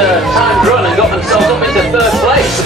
Uh, time run and got themselves up into third place.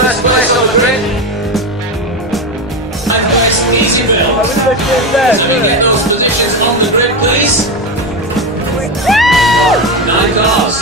First place on the grid. And guys, Easyville. So we get those positions on the grid, please. Nine cars.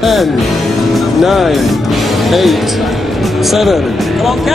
Ten, nine, eight, seven,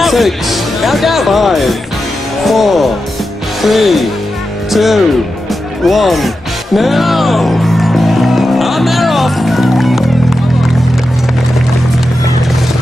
six, five, four, three, two, one. Now! They're off!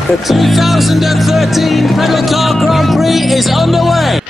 The 2013 Pedal Car Grand Prix is underway!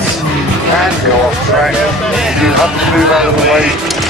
Can go off track. You have to move out of the way.